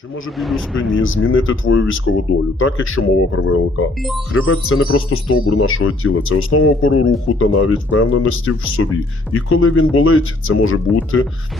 Чи може біль у спині змінити твою військову долю, так якщо мова про ВЛК? Хребет це не просто стовбур нашого тіла, це основа опору руху та навіть впевненості в собі. І коли він болить, це може бути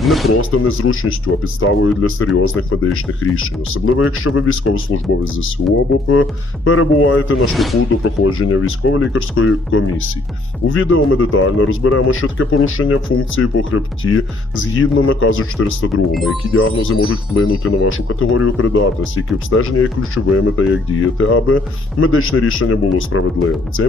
не просто незручністю, а підставою для серйозних медичних рішень, особливо якщо ви військовослужбовець ЗСУ або перебуваєте на шляху до проходження військово-лікарської комісії. У відео ми детально розберемо, що таке порушення функції по хребті згідно наказу 402, які діагнози можуть вплинути на вашу категорію придатності, які обстеження є ключовими та як діяти, аби медичне рішення було справедливим. Цей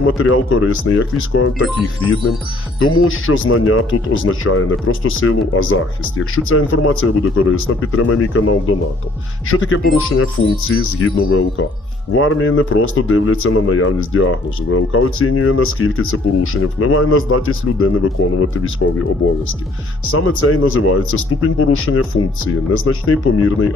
матеріал корисний як військовим, так і їх рідним, тому що знання тут означає не просто силу, а захист. Якщо ця інформація буде корисна, підтримай мій канал Донатом. Що таке порушення функції згідно ВЛК? В армії не просто дивляться на наявність діагнозу. ВЛК оцінює, наскільки це порушення впливає на здатність людини виконувати військові обов'язки. Саме це і називається ступінь порушення функції незначний, помірний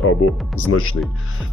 або значний.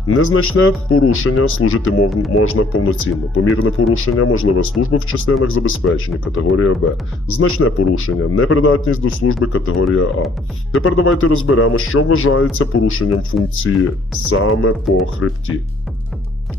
Незначне порушення служити можна повноцінно. Помірне порушення можлива служба в частинах забезпечення категорія Б. Значне порушення непридатність до служби категорія А. Тепер давайте розберемо, що вважається порушенням функції саме по хребті.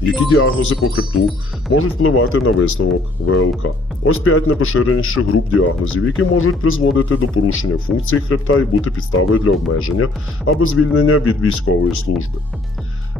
Які діагнози по хребту можуть впливати на висновок ВЛК? Ось п'ять найпоширеніших груп діагнозів, які можуть призводити до порушення функцій хребта і бути підставою для обмеження або звільнення від військової служби.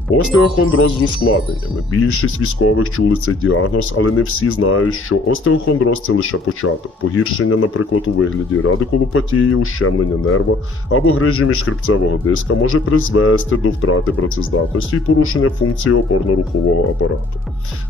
Остеохондроз з ускладненнями. Більшість військових чули цей діагноз, але не всі знають, що остеохондроз це лише початок. Погіршення, наприклад, у вигляді радикулопатії, ущемлення нерва або грижі міжхребцевого диска може призвести до втрати працездатності і порушення функції опорно-рухового апарату.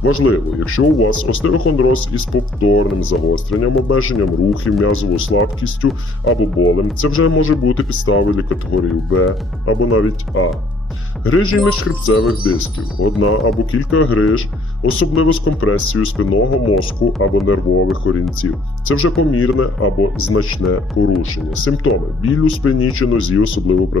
Важливо, якщо у вас остеохондроз із повторним загостренням, обмеженням рухів, м'язовою слабкістю або болем, це вже може бути підставою для категорії Б або навіть А. Грижі міжхребцевих дисків, одна або кілька гриж, особливо з компресією спинного мозку або нервових корінців. Це вже помірне або значне порушення. Симптоми: біль у спині чи нозі, особливо при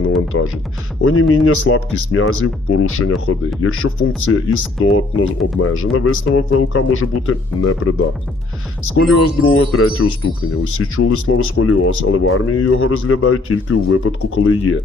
навантаженні, оніміння, слабкість м'язів, порушення ходи. Якщо функція істотно обмежена, висновок ВЛК може бути непридатним. Сколіоз другого, третього ступеня. Усі чули слово сколіоз, але в армії його розглядають тільки у випадку, коли є.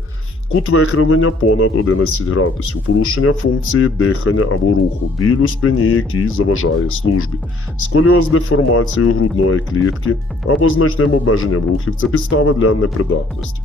Кут викривлення понад 11 градусів, порушення функції дихання або руху, біль у спині, який заважає службі, сколіоз деформацією грудної клітки або значним обмеженням рухів. Це підстави для непридатності.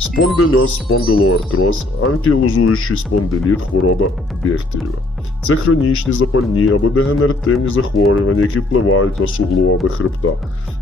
Спондильоз, спондилоартроз, анкілозуючий спондиліт, хвороба Бехтерєва. Це хронічні запальні або дегенеративні захворювання, які впливають на суглоби хребта.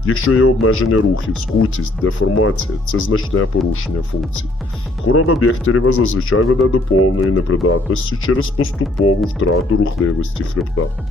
Якщо є обмеження рухів, скутість, деформація це значне порушення функцій. Хвороба Бехтерєва зазвичай веде до повної непридатності через поступову втрату рухливості хребта.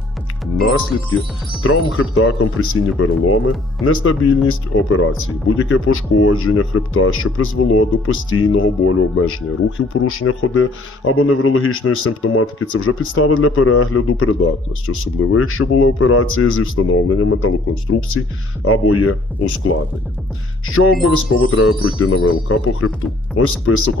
Наслідки травм хребта, компресійні переломи, нестабільність операцій, будь-яке пошкодження хребта, що призвело до постійного болю, обмеження рухів, порушення ходи або неврологічної симптоматики, це вже підстави для перегляду придатності, особливо якщо була операція зі встановленням металоконструкцій або є ускладнення. Що обов'язково треба пройти на ВЛК по хребту? Ось список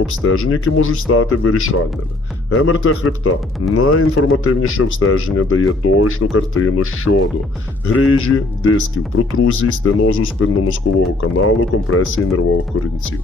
обстежень, які можуть стати вирішальними. МРТ хребта найінформативніше обстеження дає точну картину щодо грижі, дисків, протрузій, стенозу спинномозкового каналу, компресії нервових корінців.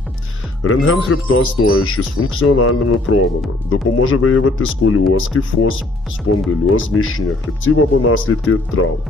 Рентген хребта, стоячи з функціональними пробами, допоможе виявити сколіоз, кіфоз, спондильоз, зміщення хребців або наслідки травм.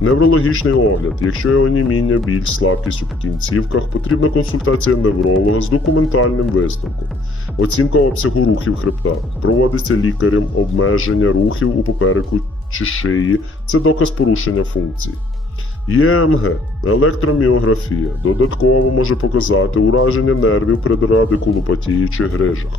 Неврологічний огляд. Якщо є оніміння, біль, слабкість у кінцівках, потрібна консультація невролога з документальним висновком. Оцінка обсягу рухів хребта. Проводиться лікарем обмеження рухів у попереку чи шиї. Це доказ порушення функцій. ЄМГ електроміографія додатково може показати ураження нервів при радикулопатії чи грижах.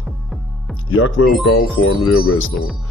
Як ВЛК оформлює висновок?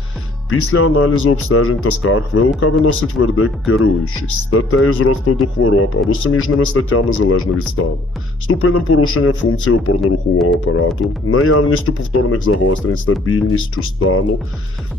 Після аналізу обстежень та скарг ВЛК виносить вердикт, керуючись статтею з розкладу хвороб або суміжними статтями залежно від стану, ступенем порушення функції опорно-рухового апарату, наявністю повторних загострень, стабільністю стану,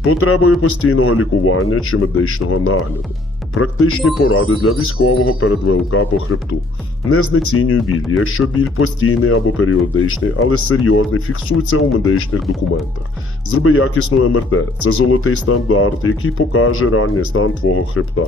потребою постійного лікування чи медичного нагляду. Практичні поради для військового перед ВЛК по хребту. Не знецінюй біль, якщо біль постійний або періодичний, але серйозний, фіксується у медичних документах. Зроби якісну МРТ. Це золотий стандарт, який покаже реальний стан твого хребта.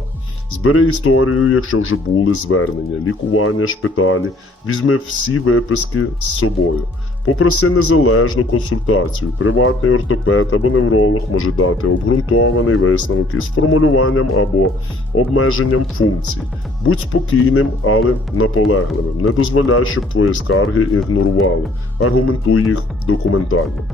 Збери історію, якщо вже були звернення, лікування, шпиталі. Візьми всі виписки з собою. Попроси незалежну консультацію. Приватний ортопед або невролог може дати обґрунтований висновок із формулюванням або обмеженням функцій. Будь спокійним, але наполегливим. Не дозволяй, щоб твої скарги ігнорували. Аргументуй їх документально.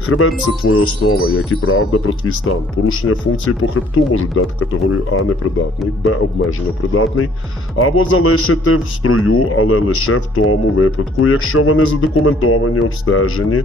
Хребет це твоя основа, як і правда про твій стан. Порушення функцій по хребту можуть дати категорію А непридатний, Б обмежено придатний, або залишити в струю, але лише в тому випадку, якщо вони задокументовані, обстежені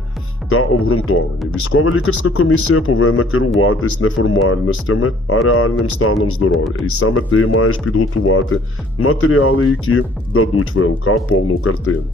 та обґрунтовані. Військова лікарська комісія повинна керуватись не формальностями, а реальним станом здоров'я. І саме ти маєш підготувати матеріали, які дадуть ВЛК повну картину.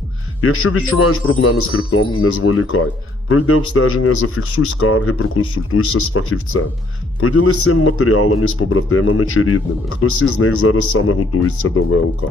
Якщо відчуваєш проблеми з хребтом, не зволікай. Пройди обстеження, зафіксуй скарги, проконсультуйся з фахівцем. Поділись цим матеріалом із побратимами чи рідними. Хтось із них зараз саме готується до ВЛК.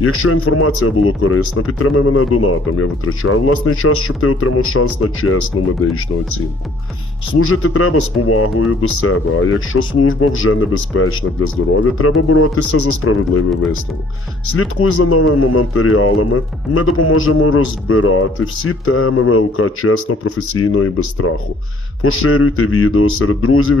Якщо інформація була корисна, підтримай мене донатом. Я витрачаю власний час, щоб ти отримав шанс на чесну медичну оцінку. Служити треба з повагою до себе, а якщо служба вже небезпечна для здоров'я, треба боротися за справедливий висновок. Слідкуй за новими матеріалами. Ми допоможемо розбирати всі теми ВЛК чесно, професійно і без страху. Поширюйте відео серед друзів,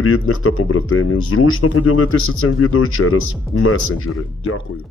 рідних та побратимів. Зручно поділитися цим відео через месенджери. Дякую.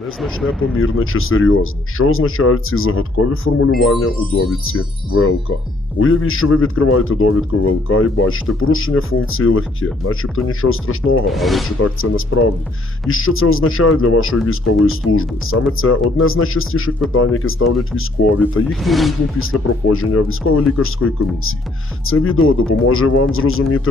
Незначне, помірне чи серйозне. Що означають ці загадкові формулювання у довідці ВЛК? Уявіть, що ви відкриваєте довідку ВЛК і бачите порушення функції легке, начебто нічого страшного, але чи так це насправді? І що це означає для вашої військової служби? Саме це одне з найчастіших питань, які ставлять військові та їхні рідні після проходження військово-лікарської комісії. Це відео допоможе вам зрозуміти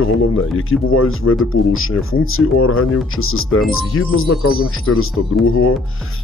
головне, які бувають види порушення функцій органів чи систем згідно з наказом 402,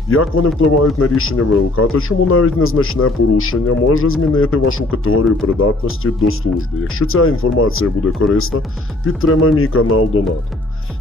як вони впливають на рішення ВЛК та чому навіть незначне порушення може змінити вашу категорію придатності до служби. Якщо ця інформація буде корисна, підтримай мій канал донатом.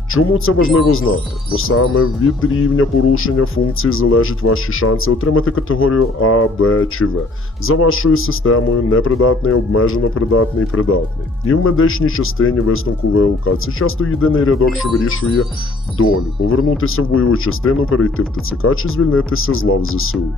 Чому це важливо знати? Бо саме від рівня порушення функцій залежать ваші шанси отримати категорію А, Б чи В. За вашою системою непридатний, обмежено придатний, придатний. І в медичній частині висновку ВЛК це часто єдиний рядок, що вирішує долю, повернутися в бойову частину, перейти в ТЦК чи звільнитися з лав ЗСУ.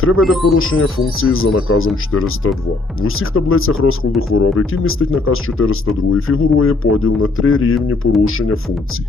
Три види порушення функції за наказом 402. В усіх таблицях розкладу хвороб, які містить наказ 402, фігурує поділ на три рівні порушення функцій: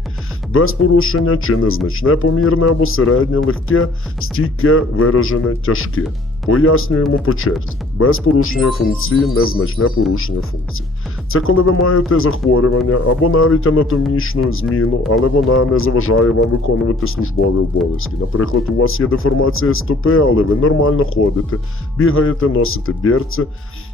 без порушення чи незначне помірне або середнє, легке, стійке, виражене, тяжке. Пояснюємо по черзі. Без порушення функції, незначне порушення функції. Це коли ви маєте захворювання або навіть анатомічну зміну, але вона не заважає вам виконувати службові обов'язки. Наприклад, у вас є деформація стопи, але ви нормально ходите, бігаєте, носите берці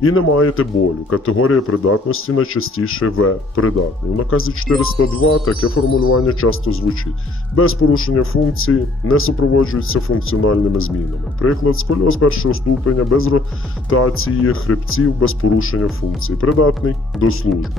і не маєте болю. Категорія придатності найчастіше В придатний. У наказі 402 таке формулювання часто звучить. Без порушення функції не супроводжуються функціональними змінами. Приклад, сколіоз першого ступеня без ротації хребців без порушення функції. Придатний до служби.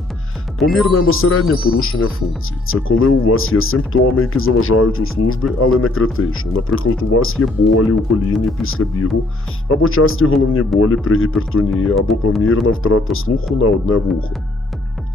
Помірне або середнє порушення функцій. Це коли у вас є симптоми, які заважають у службі, але не критично. Наприклад, у вас є болі у коліні після бігу, або часті головні болі при гіпертонії, або помірна втрата слуху на одне вухо.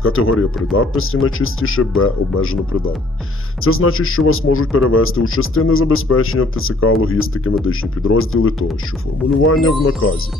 Категорія придатності найчастіше Б обмежено придатна. Це значить, що вас можуть перевести у частини забезпечення ТЦК, логістики, медичні підрозділи тощо, формулювання в наказі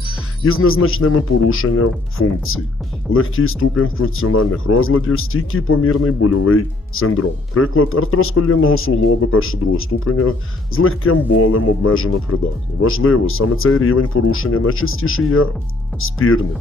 із незначними порушенням функцій, легкий ступінь функціональних розладів, стійкий помірний больовий синдром. Приклад артроз колінного суглоба першого-другого ступеня з легким болем обмежено придатний. Важливо, саме цей рівень порушення найчастіше є спірним.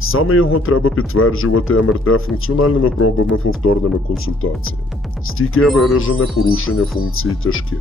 Саме його треба підтверджувати МРТ функціональними пробами повторними консультаціями. Стійке виражене порушення функції тяжке.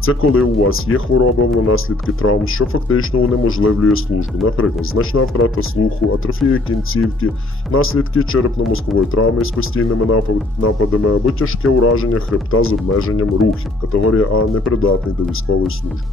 Це коли у вас є хвороба в наслідки травм, що фактично унеможливлює службу. Наприклад, значна втрата слуху, атрофія кінцівки, наслідки черепно-мозкової травми з постійними нападами або тяжке ураження хребта з обмеженням рухів. Категорія А непридатний до військової служби.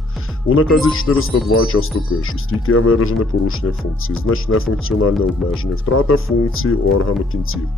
У наказі 402 часто пишуть стійке виражене порушення функції, значне функціональне обмеження, втрата функції органу кінцівки.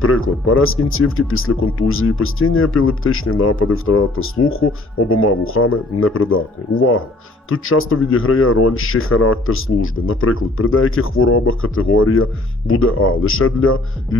Приклад, парез кінцівки після контузії, постійні епілептичні напади, втрата слуху обома вухами непридатний. Увага! Тут часто відіграє роль ще характер служби. Наприклад, при деяких хворобах категорія буде А лише для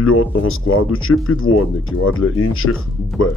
льотного складу чи підводників, а для інших Б.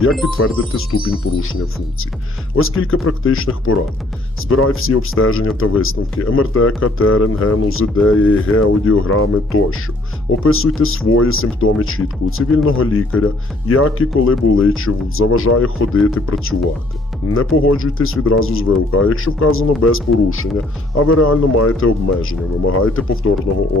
Як підтвердити ступінь порушення функцій? Ось кілька практичних порад. Збирай всі обстеження та висновки МРТ, КТ, рентген, УЗД, ЕЕГ, аудіограми тощо. Описуйте свої симптоми чітко у цивільного лікаря, як і коли болить, чи заважає ходити, працювати. Не погоджуйтесь відразу з ВЛК, якщо вказано без порушення, а ви реально маєте обмеження, вимагайте повторного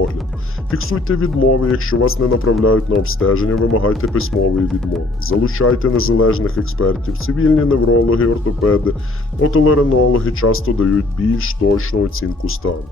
огляду. Фіксуйте відмови, якщо вас не направляють на обстеження, вимагайте письмової відмови. Залучайте незалежних експертів, цивільні неврологи, ортопеди, отоларинологи часто дають більш точну оцінку стану.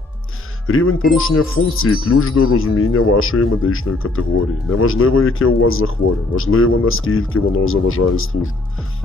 Рівень порушення функції ключ до розуміння вашої медичної категорії. Неважливо, яке у вас захворювання, важливо наскільки воно заважає службі.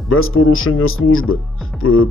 Без порушення служби,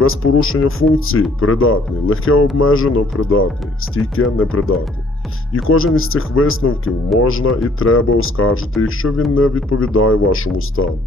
без порушення функції придатний, легке обмежено придатний, стійке непридатний. І кожен із цих висновків можна і треба оскаржити, якщо він не відповідає вашому стану.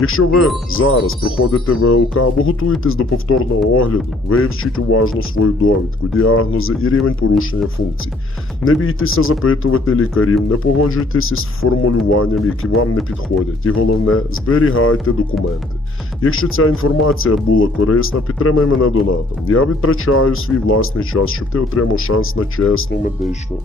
Якщо ви зараз проходите ВЛК або готуєтесь до повторного огляду, вивчіть уважно свою довідку, діагнози і рівень порушення функцій. Не бійтеся запитувати лікарів, не погоджуйтесь із формулюванням, які вам не підходять. І головне, зберігайте документи. Якщо ця інформація була корисна, підтримай мене донатом. Я відтрачаю свій власний час, щоб ти отримав шанс на чесну медичну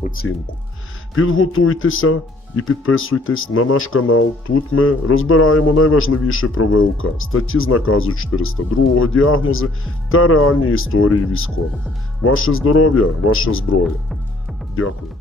оцінку. Підготуйтеся і підписуйтесь на наш канал. Тут ми розбираємо найважливіше про ВЛК, статті з наказу 402, діагнози та реальні історії військових. Ваше здоров'я, ваша зброя. Дякую.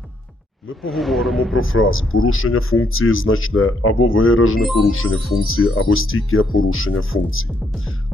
Ми поговоримо про фразу порушення функції значне або виражене порушення функції, або стійке порушення функції.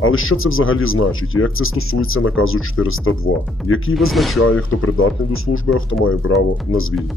Але що це взагалі значить і як це стосується наказу 402, який визначає, хто придатний до служби, а хто має право на звільнення?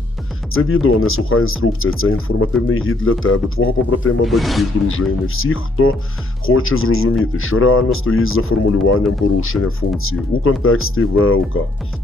Це відео не суха інструкція, це інформативний гід для тебе, твого побратима, батьків, дружини, всіх, хто хоче зрозуміти, що реально стоїть за формулюванням порушення функції у контексті ВЛК.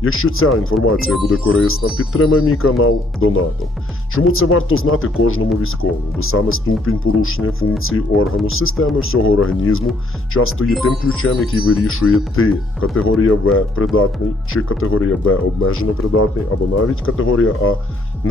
Якщо ця інформація буде корисна, підтримай мій канал донатом. Чому це варто знати кожному військовому? Бо саме ступінь порушення функції органу, системи всього організму часто є тим ключем, який вирішує ти. Категорія В придатний, чи категорія Б обмежено придатний, або навіть категорія А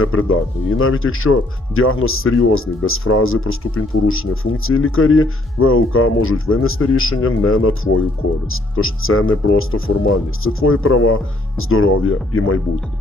непридатний. І навіть якщо діагноз серйозний, без фрази про ступінь порушення функції лікарі, ВЛК можуть винести рішення не на твою користь. Тож це не просто формальність, це твої права, здоров'я і майбутнє.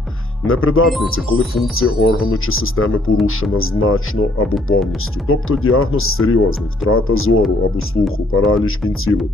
Непридатний це коли функція органу чи системи порушена значно або повністю, тобто діагноз серйозний, втрата зору або слуху, параліч кінцівок,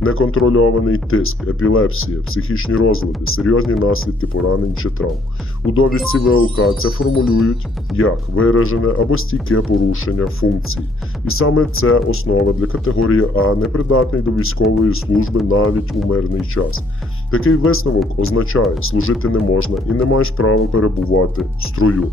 неконтрольований тиск, епілепсія, психічні розлади, серйозні наслідки поранень чи травм. У довідці ВЛК це формулюють як виражене або стійке порушення функцій. І саме це основа для категорії А непридатний до військової служби навіть у мирний час. Такий висновок означає, служити не можна і не маєш права перебувати в струю.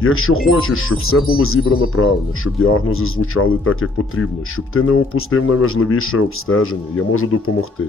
Якщо хочеш, щоб все було зібрано правильно, щоб діагнози звучали так, як потрібно, щоб ти не опустив найважливіше обстеження, я можу допомогти.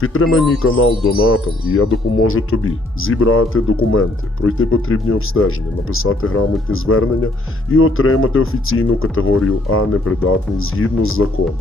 Підтримай мій канал донатом, і я допоможу тобі зібрати документи, пройти потрібні обстеження, написати грамотні звернення і отримати офіційну категорію А непридатний згідно з законом.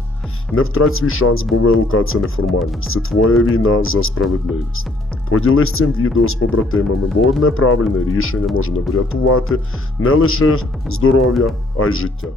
Не втрать свій шанс, бо ВЛК це не формальність, це твоя війна за справедливість. Поділись цим відео з побратимами, бо одне правильне рішення може врятувати не лише здоров'я, а й життя.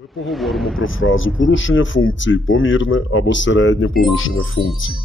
Ми поговоримо про фразу порушення функції, помірне або середнє порушення функції.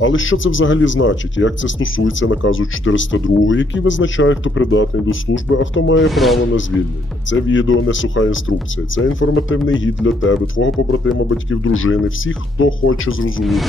Але що це взагалі значить, як це стосується наказу 402, який визначає, хто придатний до служби, а хто має право на звільнення? Це відео не суха інструкція, це інформативний гід для тебе, твого побратима, батьків, дружини, всіх, хто хоче зрозуміти,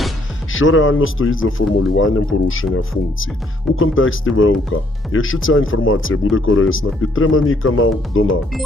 що реально стоїть за формулюванням порушення функцій у контексті ВЛК. Якщо ця інформація буде корисна, підтримай мій канал донатом.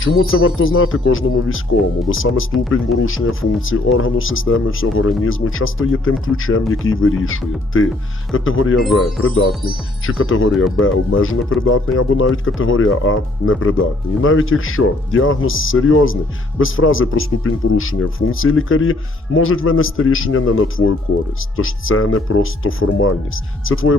Чому це варто знати кожному військовому? Бо саме ступінь порушення функцій органу системи всього організму часто є тим ключем, який вирішує ти. Категорія В придатний, чи категорія Б обмежено придатний, або навіть категорія А непридатний. І навіть якщо діагноз серйозний, без фрази про ступінь порушення функцій лікарі можуть винести рішення не на твою користь. Тож це не просто формальність, це твої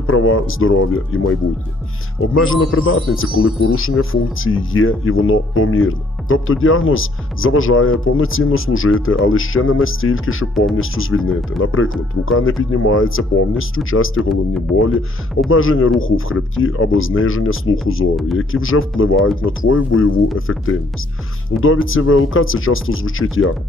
права, здоров'я і майбутнє. Обмежено придатний це коли порушення функції є і воно помірне. Тобто діагноз заважає повноцінно служити, але ще не настільки, щоб повністю звільнити. Наприклад, рука не піднімається повністю, часті головні болі, обмеження руху в хребті або зниження слуху зору, які вже впливають на твою бойову ефективність. У довідці ВЛК це часто звучить як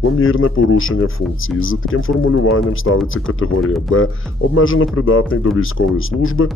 помірне порушення функції. За таким формулюванням ставиться категорія Б, обмежено придатний до військової служби.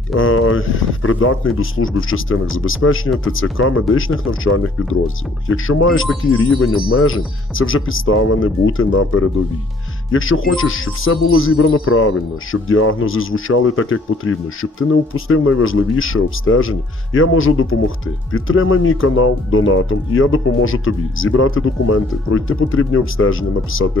е, Придатний до служби в частинах забезпечення ТЦК медичних навчальних підрозділах. Якщо маєш такий рівень обмежень, це вже підстава не бути на передовій. Якщо хочеш, щоб все було зібрано правильно, щоб діагнози звучали так, як потрібно, щоб ти не упустив найважливіше обстеження, я можу допомогти. Підтримай мій канал донатом, і я допоможу тобі зібрати документи, пройти потрібні обстеження, написати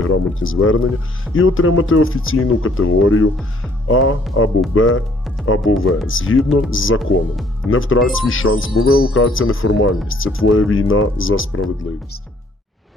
грамотні звернення і отримати офіційну категорію А або Б або В згідно з законом. Не втрать свій шанс, бо ВЛК це не це твоя війна за справедливість.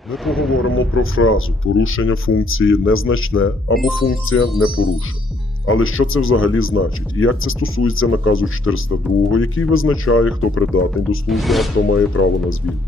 Ми поговоримо про фразу порушення функції незначне або функція не порушена. Але що це взагалі значить і як це стосується наказу 402, який визначає, хто придатний до служби, а хто має право на звільнення?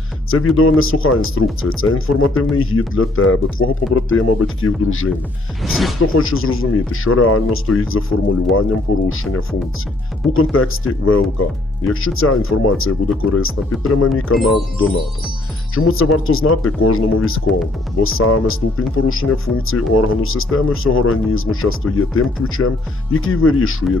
Це відео не суха інструкція, це інформативний гід для тебе, твого побратима, батьків, дружини. Всіх, хто хоче зрозуміти, що реально стоїть за формулюванням порушення функцій у контексті ВЛК. Якщо ця інформація буде корисна, підтримай мій канал донатом. Чому це варто знати кожному військовому? Бо саме ступінь порушення функцій органу системи всього організму часто є тим ключем, який вирішує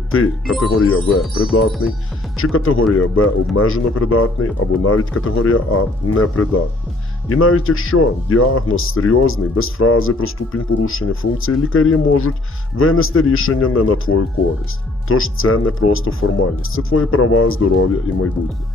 ти категорія В придатний, чи категорія Б обмежено придатний, або навіть категорія А непридатний. І навіть якщо діагноз серйозний, без фрази про ступінь порушення функцій, лікарі можуть винести рішення не на твою користь. Тож це не просто формальність, це твої права, здоров'я і майбутнє.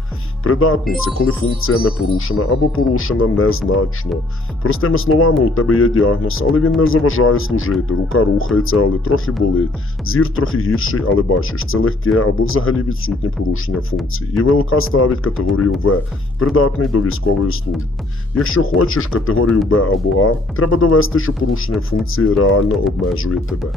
Придатний це коли функція не порушена або порушена незначно. Простими словами, у тебе є діагноз, але він не заважає служити. Рука рухається, але трохи болить. Зір трохи гірший, але бачиш, це легке або взагалі відсутнє порушення функцій. І ВЛК ставить категорію В придатний до військової служби. Якщо хочеш категорію Б або А, треба довести, що порушення функції реально обмежує тебе.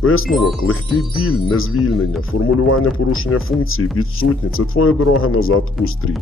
Висновок, легкий біль, незвільнення, формулювання порушення функції відсутні. Це твоя дорога назад у стрій.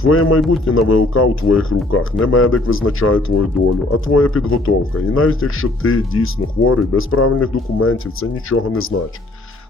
Твоє майбутнє на ВЛК у твоїх руках. Не медик визначає твою долю, а твоя підготовка. І навіть якщо ти дійсно хворий, без правильних документів, це нічого не значить.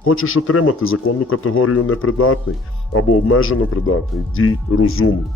Хочеш отримати законну категорію непридатний або обмежено придатний, дій розумно.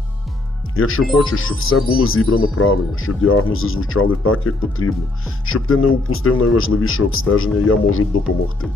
Якщо хочеш, щоб все було зібрано правильно, щоб діагнози звучали так, як потрібно, щоб ти не упустив найважливіше обстеження, я можу допомогти.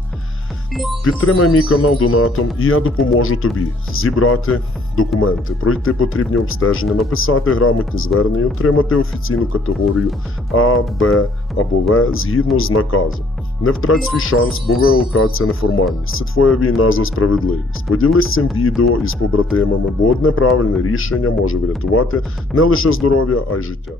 Підтримай мій канал донатом, і я допоможу тобі зібрати документи, пройти потрібні обстеження, написати грамотні звернення, отримати офіційну категорію А, Б або В згідно з наказом. Не втрать свій шанс, бо ВЛК це не формальність, це твоя війна за справедливість. Поділись цим відео із побратимами, бо одне правильне рішення може врятувати не лише здоров'я, а й життя.